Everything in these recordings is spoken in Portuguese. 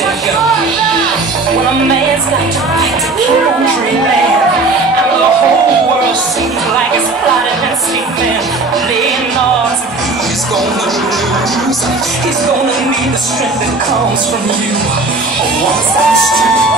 When a man's got to dreaming, and the whole world seems like it's plotting and scheming, laying odds he's gonna lose. He's gonna need the strength that comes from you. That street.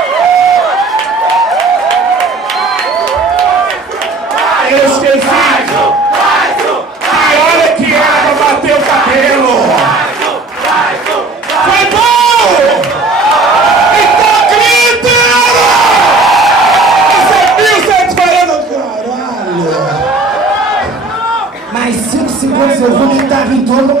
150 seus vou tentar vir todo.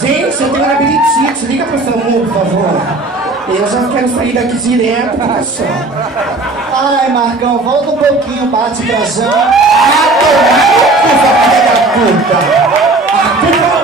Gente, eu tenho um labirintite, liga pro seu mundo, por favor. Eu já quero sair daqui direto, poxa. Ai, Marcão, volta um pouquinho, bate pra Jean. Ah, tomar no filha da puta! A culpa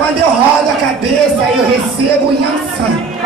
Quando eu rodo a cabeça, eu recebo assim.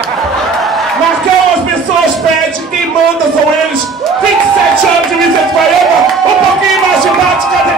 Marcão, as pessoas pedem, quem manda são eles. 27 anos de Vicente Baiana, um pouquinho mais de bate, cadê?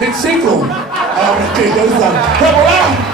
25. 25? Ah, meu Deus. Vamos lá?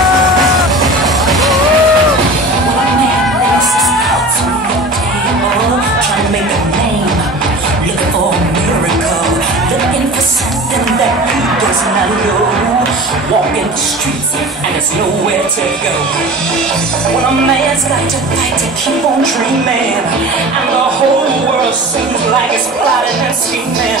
When a man's got to fight to keep on dreaming, and the whole world seems like it's plotting and scheming,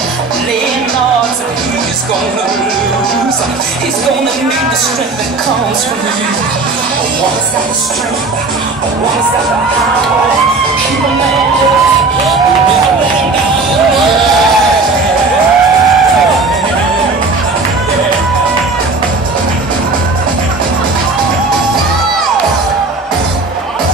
that he's gonna lose. He's gonna need the strength that comes from you. A woman's got the strength, a woman's got the power.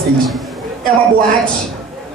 Vocês. É uma boate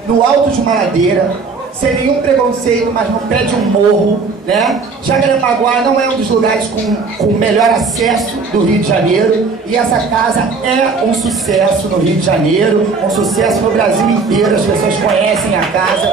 no alto de uma ladeira, sem nenhum preconceito, mas no pé de um morro, né? Jacarepaguá não é um dos lugares com, com melhor acesso do Rio de Janeiro e essa casa é um sucesso no Rio de Janeiro, um sucesso no Brasil inteiro, as pessoas conhecem a casa.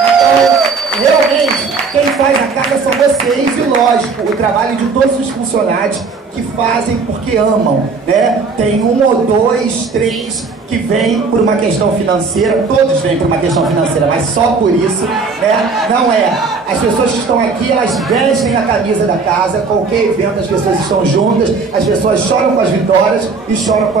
Então, realmente, quem faz a casa são vocês e, lógico, o trabalho de todos os funcionários que fazem porque amam, né? Tem um ou dois, três que vêm por uma questão financeira, todos vêm por uma questão financeira, mas só por isso, né? Não é. As pessoas que estão aqui, elas vestem a camisa da casa, qualquer evento as pessoas estão juntas, as pessoas choram com as vitórias e choram com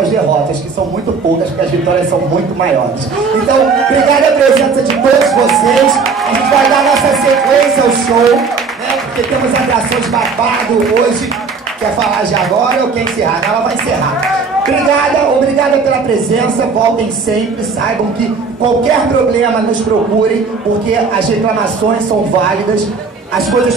as derrotas, que são muito poucas, porque as vitórias são muito maiores. Então, obrigado a presença de todos vocês. A gente vai dar nossa sequência ao show, né? Porque temos atrações babado hoje. Quer falar já agora ou quer encerrar? Ela vai encerrar. Obrigada, obrigada pela presença. Voltem sempre. Saibam que qualquer problema nos procurem, porque as reclamações são válidas. As coisas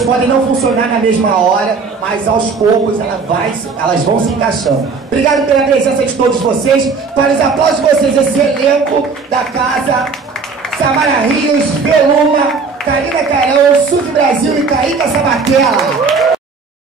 podem não funcionar na mesma hora, mas aos poucos ela vai, elas vão se encaixando. Obrigado pela presença de todos vocês. Para os aplausos de vocês, esse elenco da casa Samara Rios, Veluma, Karina Carão, Sul Brasil e Caíca Sabatella.